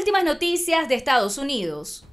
Últimas noticias de Estados Unidos.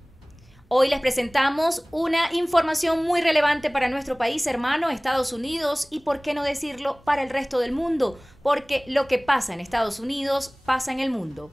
Hoy les presentamos una información muy relevante para nuestro país hermano, Estados Unidos, y por qué no decirlo para el resto del mundo, porque lo que pasa en Estados Unidos pasa en el mundo.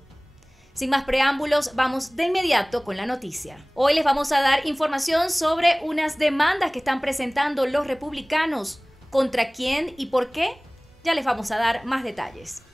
Sin más preámbulos, vamos de inmediato con la noticia. Hoy les vamos a dar información sobre unas demandas que están presentando los republicanos. ¿Contra quién y por qué? Ya les vamos a dar más detalles.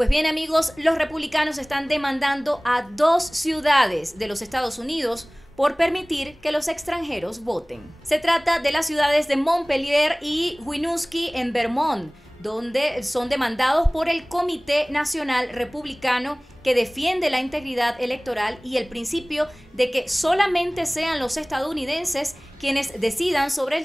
Pues bien amigos, los republicanos están demandando a dos ciudades de los Estados Unidos por permitir que los extranjeros voten. Se trata de las ciudades de Montpelier y Winooski en Vermont, donde son demandados por el Comité Nacional Republicano que defiende la integridad electoral y el principio de que solamente sean los estadounidenses quienes decidan sobre el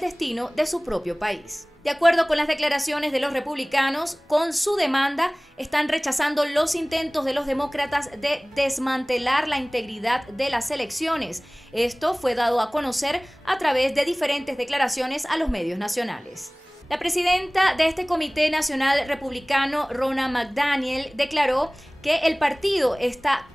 destino de su propio país. De acuerdo con las declaraciones de los republicanos, con su demanda están rechazando los intentos de los demócratas de desmantelar la integridad de las elecciones. Esto fue dado a conocer a través de diferentes declaraciones a los medios nacionales. La presidenta de este Comité Nacional Republicano, Rona McDaniel, declaró que el partido está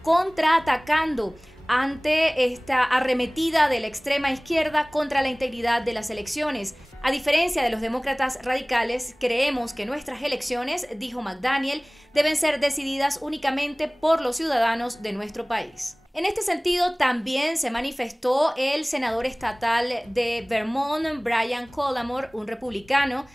contraatacando ante esta arremetida de la extrema izquierda contra la integridad de las elecciones. A diferencia de los demócratas radicales, creemos que nuestras elecciones, dijo McDaniel, deben ser decididas únicamente por los ciudadanos de nuestro país. En este sentido, también se manifestó el senador estatal de Vermont, Brian Collamore, un republicano,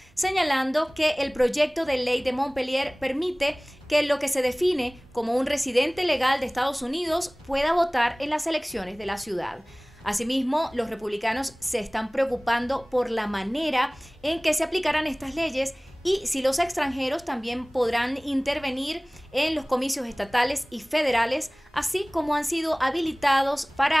señalando que el proyecto de ley de Montpelier permite que lo que se define como un residente legal de Estados Unidos pueda votar en las elecciones de la ciudad. Asimismo, los republicanos se están preocupando por la manera en que se aplicarán estas leyes y si los extranjeros también podrán intervenir en los comicios estatales y federales, así como han sido habilitados para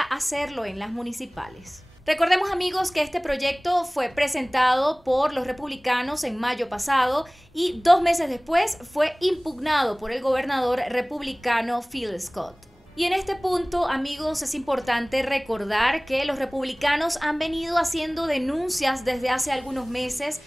hacerlo en las municipales. Recordemos amigos que este proyecto fue presentado por los republicanos en mayo pasado y dos meses después fue impugnado por el gobernador republicano Phil Scott. Y en este punto, amigos, es importante recordar que los republicanos han venido haciendo denuncias desde hace algunos meses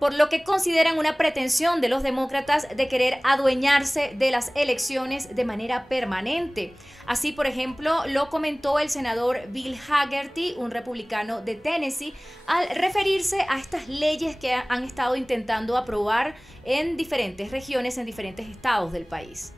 por lo que consideran una pretensión de los demócratas de querer adueñarse de las elecciones de manera permanente. Así, por ejemplo, lo comentó el senador Bill Haggerty, un republicano de Tennessee, al referirse a estas leyes que han estado intentando aprobar en diferentes regiones, en diferentes estados del país.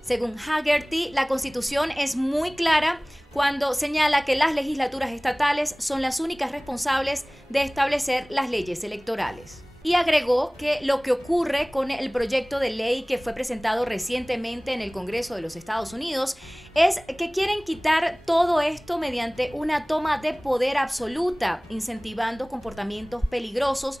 Según Haggerty, la Constitución es muy clara cuando señala que las legislaturas estatales son las únicas responsables de establecer las leyes electorales. Y agregó que lo que ocurre con el proyecto de ley que fue presentado recientemente en el Congreso de los Estados Unidos es que quieren quitar todo esto mediante una toma de poder absoluta, incentivando comportamientos peligrosos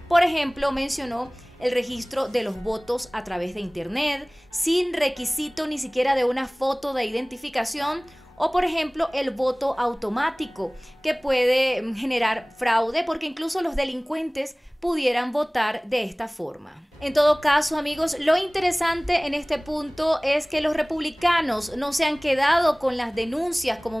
por ejemplo, mencionó el registro de los votos a través de Internet, sin requisito ni siquiera de una foto de identificación o por ejemplo el voto automático que puede generar fraude porque incluso los delincuentes pudieran votar de esta forma. En todo caso, amigos, lo interesante en este punto es que los republicanos no se han quedado con las denuncias como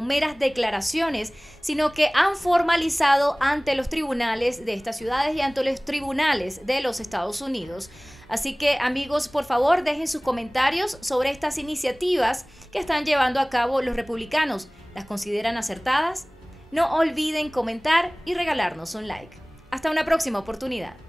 meras declaraciones, sino que han formalizado ante los tribunales de estas ciudades y ante los tribunales de los Estados Unidos. Así que amigos, por favor, dejen sus comentarios sobre estas iniciativas que están llevando a cabo los republicanos. ¿Las consideran acertadas? No olviden comentar y regalarnos un like. Hasta una próxima oportunidad.